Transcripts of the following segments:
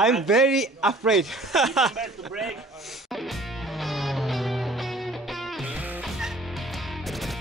I'm very afraid.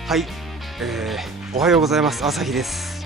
はい、えー、おはようございます。朝日です。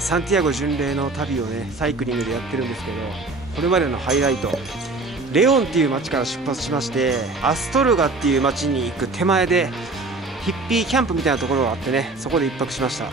サンティアゴ巡礼の旅をねサイクリングでやってるんですけどこれまでのハイライト。レオンっていう町から出発しましてアストルガっていう町に行く手前でヒッピーキャンプみたいなところがあってねそこで1泊しました。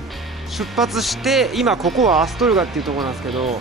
出発して今ここはアストルガっていうところなんですけど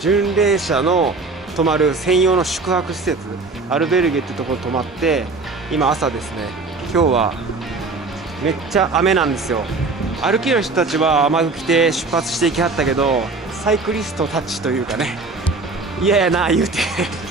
巡礼者の泊まる専用の宿泊施設アルベルゲってところ泊まって今朝ですね今日はめっちゃ雨なんですよ。歩きの人たちは雨具着て出発していきはったけどサイクリストたちというかね嫌やな言うて。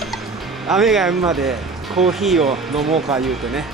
雨が止むまでコーヒーを飲もうか言うてね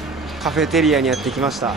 カフェテリアにやってきました。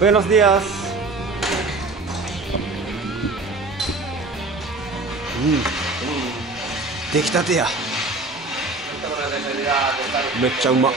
Buenos días うん。出来たてや。めっちゃうま。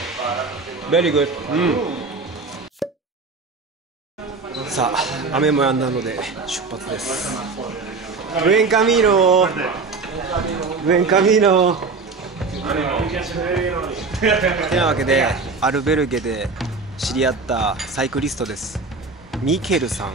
Very good うん。さあ雨も止んだので出発です。ブエンカミーノブエンカミーノてなわけでアルベルゲで知り合ったサイクリストです。ミケルさん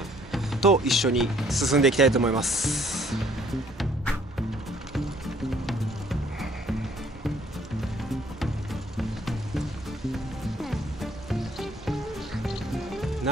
と一緒に進んでいきたいと思います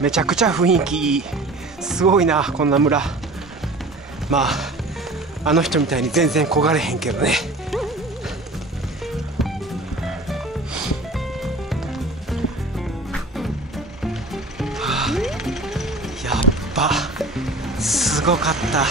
めちゃくちゃ雰囲気いいすごいなこんな村。まああの人みたいに全然焦がれへんけどね。やっばすごかった。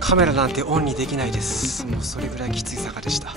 カメラなんてオンにできないです。もうそれぐらいきつい坂でした。は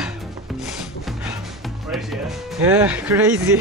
あ。えー、クレイジー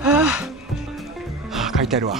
はあ、はあ、書いてあるわ。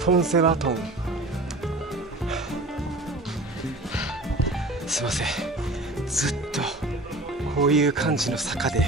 フォンセバトン。すいません。ずっとこういう感じの坂で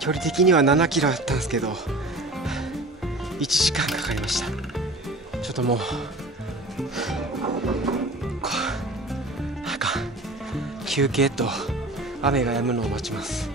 距離的には7キロだったんですけど1時間かかりました。ちょっともうこあかん休憩と雨が止むのを待ちます。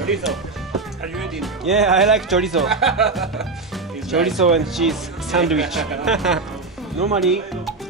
Chorizo. Are you eating? Yeah, I like chorizo. chorizo and cheese sandwich. Normally,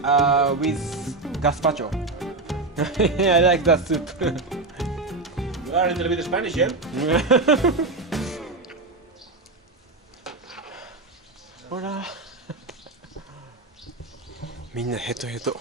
uh, with gazpacho. I like that soup. You are a little bit Spanish, yeah? ほら。みんなヘトヘト。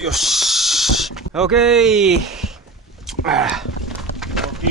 よし。OK!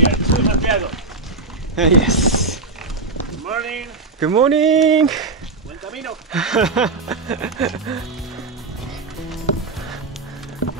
Santiago. yes. Good morning. Good morning! Buen camino.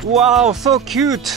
Wow, so cute!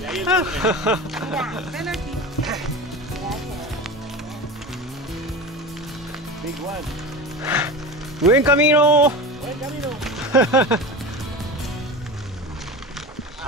Y ahí está. Ven aquí. Big one. Buen camino! Buen camino.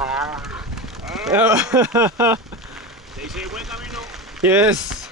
Yes.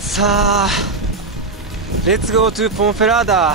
さあ、レッツゴートゥーポンフェラーダ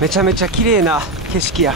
めちゃめちゃ綺麗な景色や。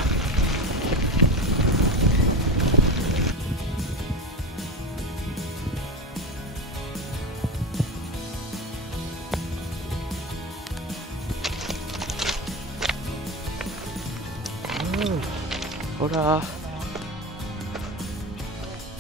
ほら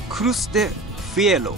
クルス・デ・フィエロ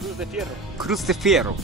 Cruz de Fierro. Cruz de Fierro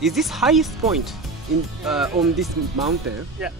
Is this highest point in, uh, on this mountain? Yeah,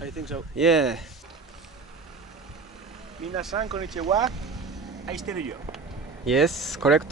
I think so. Yeah 皆さんこんにちは。愛してるよ。 Yes, correct.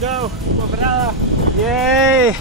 Go, Ponferrada. Yay!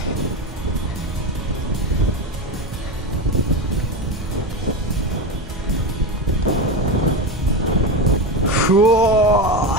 ふお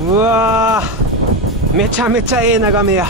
うわー。めちゃめちゃええ眺めや。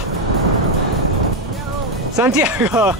サンティアゴ。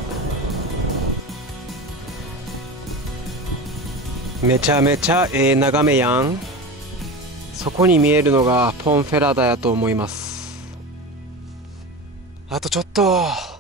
めちゃめちゃええ眺めやん。そこに見えるのがポンフェラダやと思います。あとちょっと。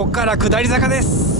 こっから下り坂です「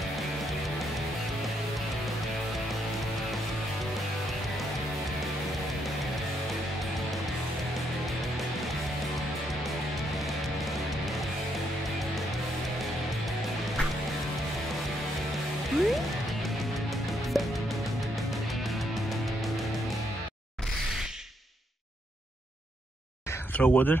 throw water.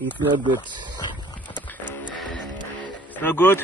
It's not good No good.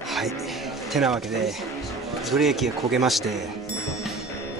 はいてなわけで ブレーキが焦げまして。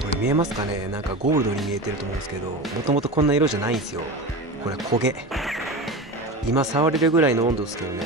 これ見えますかね？なんかゴールドに見えてると思うんですけどもともとこんな色じゃないんですよ。これ焦げ。今触れるぐらいの温度ですけどね。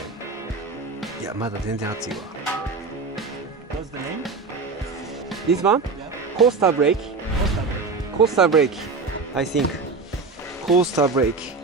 いやまだ全然熱いわ。What's the name? This one? Coaster brake? Coaster brake I think Coaster brake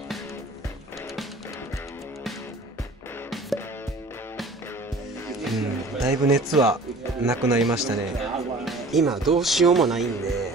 うんだいぶ熱はなくなりましたね。今どうしようもないんで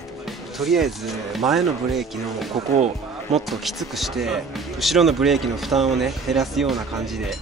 とりあえず前のブレーキのここをもっときつくして後ろのブレーキの負担をね減らすような感じで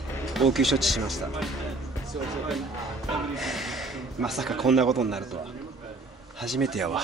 応急処置しました。まさかこんなことになるとは。初めてやわ。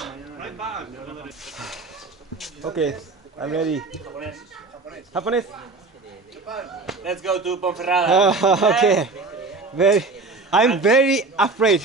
OK I'm ready ハポネス。Let's go to Ponferrada. OK very I'm very afraid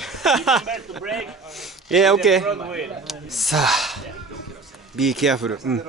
Yeah the OK front wheel. さあ Be careful うん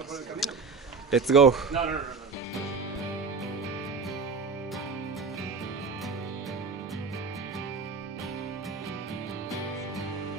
Let's go No, no, no, no.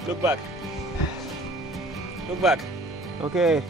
Look back. Look back. OK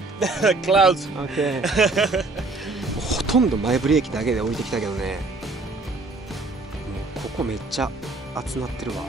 Clouds. OK ほとんど前ブレーキだけで降りてきたけどねもうここめっちゃ熱なってるわ。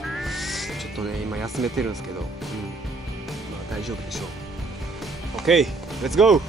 ちょっとね今休めてるんですけど。うん。まあ大丈夫でしょう。OK Let's go.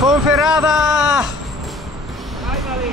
コンフェラーダ Finally.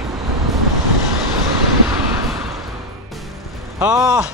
ああ、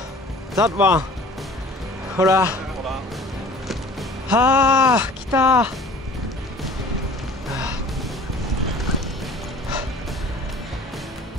that one. ほらあー来た。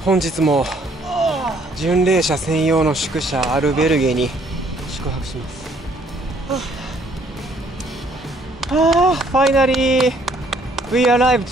本日も巡礼者専用の宿舎アルベルゲに宿泊します。ああ、ファイナリー。We arrived.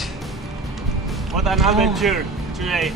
What an adventure today.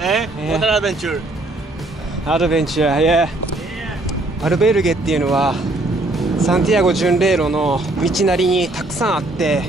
Eh? What an adventure. アドベンチャー、アルベルゲっていうのはサンティアゴ巡礼路の道なりにたくさんあって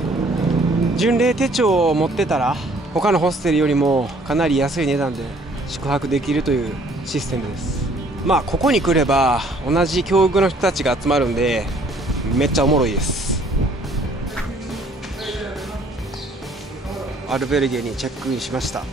巡礼手帳を持ってたら他のホステルよりもかなり安い値段で宿泊できるというシステムです。まあここに来れば同じ境遇の人たちが集まるんでめっちゃおもろいです。アルベルゲにチェックインしました。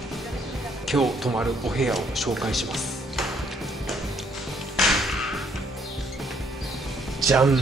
今日泊まるお部屋を紹介します。じゃん。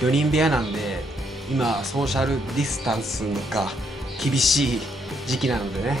4人部屋なんで今ソーシャルディスタンスが厳しい時期なのでね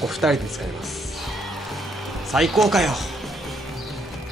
ここ2人で使います。最高かよ。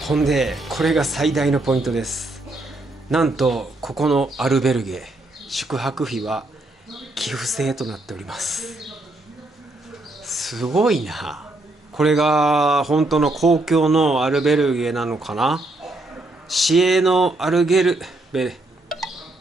ほんでこれが最大のポイントです。なんとここのアルベルゲ宿泊費は寄付制となっております。すごいな。これが本当の公共のアルベルゲなのかな？市営のアルゲルベ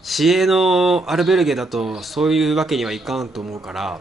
市営のアルベルゲだとそういうわけにはいかんと思うから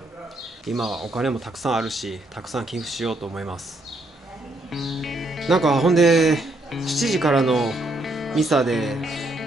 今はお金もたくさんあるしたくさん寄付しようと思います。なんかほんで7時からのミサで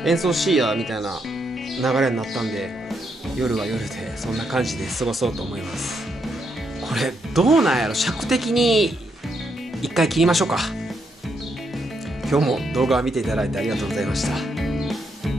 演奏しいやみたいな流れになったんで夜は夜でそんな感じで過ごそうと思います。これどうなんやろ？尺的に一回切りましょうか。今日も動画を見ていただいてありがとうございました。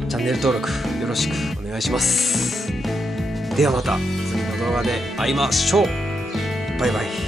チャンネル登録よろしくお願いします。ではまた次の動画で会いましょう。バイバイ。